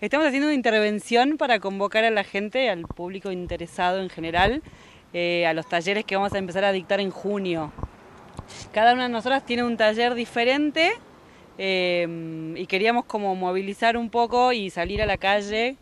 Estamos haciendo una intervención para convocar a la gente, al público interesado en general, eh, a los talleres que vamos a empezar a dictar en junio. Cada una de nosotras tiene un taller diferente eh, y queríamos como movilizar un poco y salir a la calle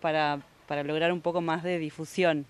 para, para lograr un poco más de difusión.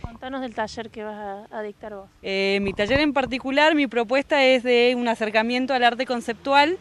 Contanos del taller que vas a, dictar vos. Eh, mi taller en particular, mi propuesta es de un acercamiento al arte conceptual.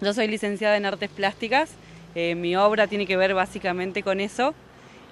Yo soy licenciada en artes plásticas, eh, mi obra tiene que ver básicamente con eso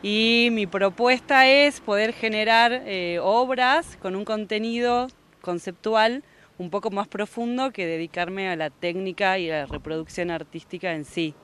y mi propuesta es poder generar eh, obras con un contenido conceptual un poco más profundo que dedicarme a la técnica y a la reproducción artística en sí.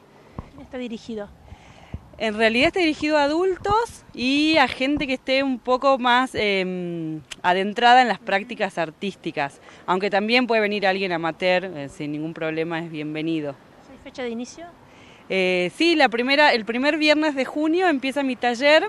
¿Quién está dirigido? En realidad está dirigido a adultos y a gente que esté un poco más em, adentrada en las prácticas artísticas, aunque también puede venir alguien amateur, eh, sin ningún problema es bienvenido. ¿Hay fecha de inicio? Eh, sí, la primera, el primer viernes de junio empieza mi taller.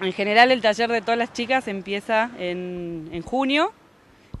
En general el taller de todas las chicas empieza en, junio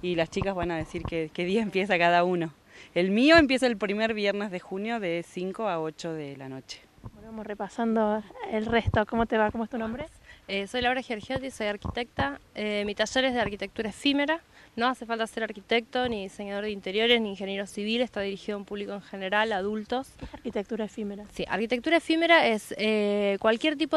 y las chicas van a decir qué día empieza cada uno. El mío empieza el primer viernes de junio de 5 a 8 de la noche. Vamos repasando el resto. ¿Cómo te va? ¿Cómo es tu nombre? Eh, soy Laura Giorgiotti, soy arquitecta. Eh, mi taller es de arquitectura efímera. No hace falta ser arquitecto, ni diseñador de interiores, ni ingeniero civil. Está dirigido a un público en general, adultos. ¿Qué es arquitectura efímera? Sí, arquitectura efímera es eh, cualquier tipo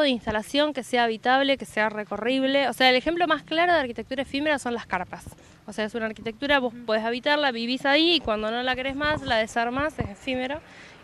de instalación que sea habitable, que sea recorrible. O sea, el ejemplo más claro de arquitectura efímera son las carpas. O sea, es una arquitectura, vos podés habitarla, vivís ahí y cuando no la querés más, la desarmás, es efímero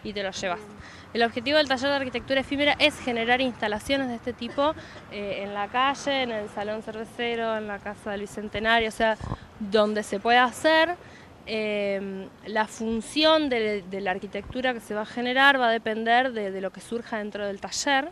y te lo llevas. El objetivo del taller de arquitectura efímera es generar instalaciones de este tipo eh, en la calle, en el salón cervecero, en la casa del bicentenario, o sea, donde se pueda hacer. Eh, la función de, la arquitectura que se va a generar va a depender de lo que surja dentro del taller.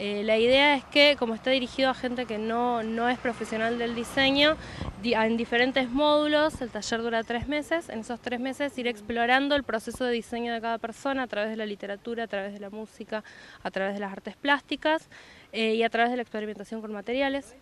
Eh, la idea es que, como está dirigido a gente que no, es profesional del diseño, en diferentes módulos, el taller dura tres meses, en esos tres meses ir explorando el proceso de diseño de cada persona a través de la literatura, a través de la música, a través de las artes plásticas eh, y a través de la experimentación con materiales.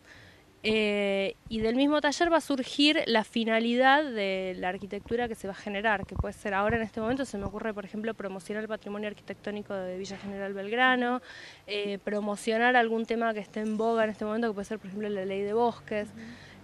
Eh, y del mismo taller va a surgir la finalidad de la arquitectura que se va a generar, que puede ser ahora en este momento, se me ocurre, por ejemplo, promocionar el patrimonio arquitectónico de Villa General Belgrano, eh, promocionar algún tema que esté en boga en este momento, que puede ser, por ejemplo, la ley de bosques.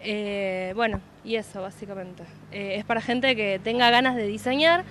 Eh, bueno, y eso básicamente. es para gente que tenga ganas de diseñar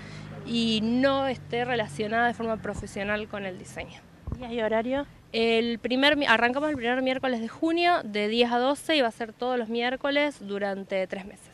y no esté relacionada de forma profesional con el diseño. ¿Y hay horario? El primer, arrancamos el primer miércoles de junio de 10 a 12 y va a ser todos los miércoles durante tres meses.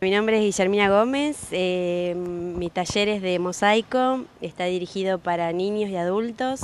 Mi nombre es Guillermina Gómez, eh, mi taller es de mosaico, está dirigido para niños y adultos,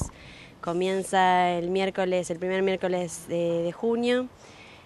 comienza el miércoles, el primer miércoles de, junio,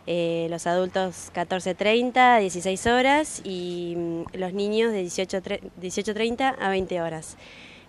eh, los adultos 14.30 a 16 horas y mm, los niños de 18.30 a 20 horas.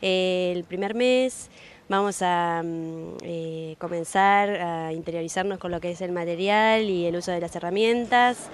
Eh, el primer mes Vamos a mm, eh, comenzar a interiorizarnos con lo que es el material y el uso de las herramientas,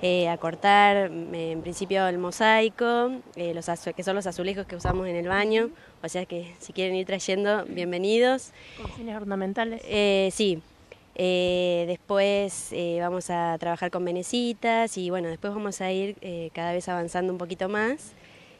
eh, a cortar mm, en principio el mosaico, eh, los que son los azulejos que usamos en el baño, o sea que si quieren ir trayendo, bienvenidos. ¿Con fines ornamentales? sí. Después vamos a trabajar con venecitas y bueno, después vamos a ir cada vez avanzando un poquito más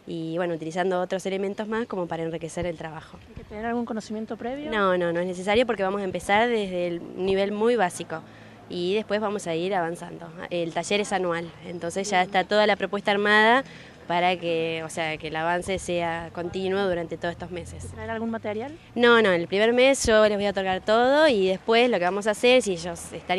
y bueno, utilizando otros elementos más como para enriquecer el trabajo. ¿Hay que tener algún conocimiento previo? No, no, no es necesario porque vamos a empezar desde el nivel muy básico y después vamos a ir avanzando. El taller es anual, entonces ya está toda la propuesta armada para que, o sea, que el avance sea continuo durante todos estos meses. ¿Traer algún material? No, no, el primer mes yo les voy a otorgar todo y después lo que vamos a hacer, si ellos están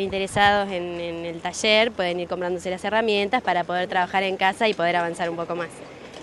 interesados en, en el taller, pueden ir comprándose las herramientas para poder trabajar en casa y poder avanzar un poco más.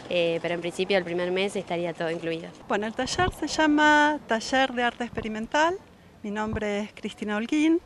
Eh, pero en principio el primer mes estaría todo incluido. Bueno, el taller se llama Taller de Arte Experimental. Mi nombre es Cristina Holguín,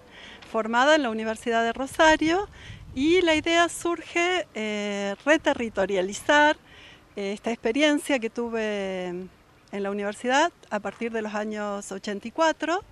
formada en la Universidad de Rosario y la idea surge eh, reterritorializar eh, esta experiencia que tuve en la universidad a partir de los años 84.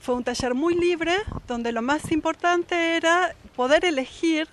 fue un taller muy libre donde lo más importante era poder elegir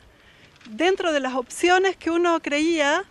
dentro de las opciones que uno creía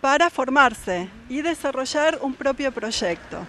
para formarse y desarrollar un propio proyecto.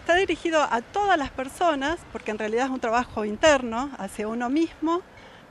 Está dirigido a todas las personas, porque en realidad es un trabajo interno hacia uno mismo,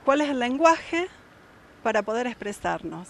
cuál es el lenguaje para poder expresarnos.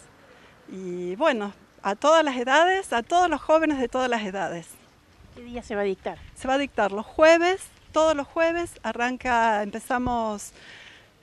Y bueno, a todas las edades, a todos los jóvenes de todas las edades. ¿Qué día se va a dictar? Se va a dictar los jueves todos los jueves, arranca, empezamos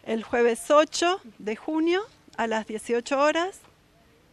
el jueves 8 de junio a las 18 horas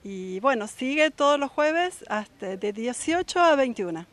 y bueno, sigue todos los jueves hasta de 18 a 21.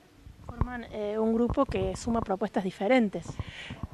Forman eh, un grupo que suma propuestas diferentes.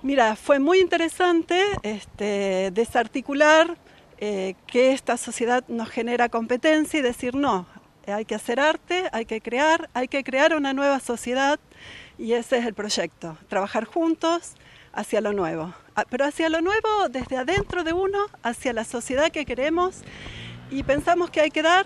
Mira, fue muy interesante este, desarticular eh, que esta sociedad nos genera competencia y decir no, hay que hacer arte, hay que crear, hay que crear una nueva sociedad y ese es el proyecto, trabajar juntos hacia lo nuevo, ah, pero hacia lo nuevo desde adentro de uno, hacia la sociedad que queremos y pensamos que hay que dar,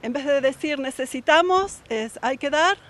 en vez de decir necesitamos, es hay que dar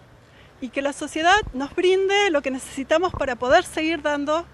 y que la sociedad nos brinde lo que necesitamos para poder seguir dando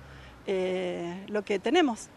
eh, lo que tenemos.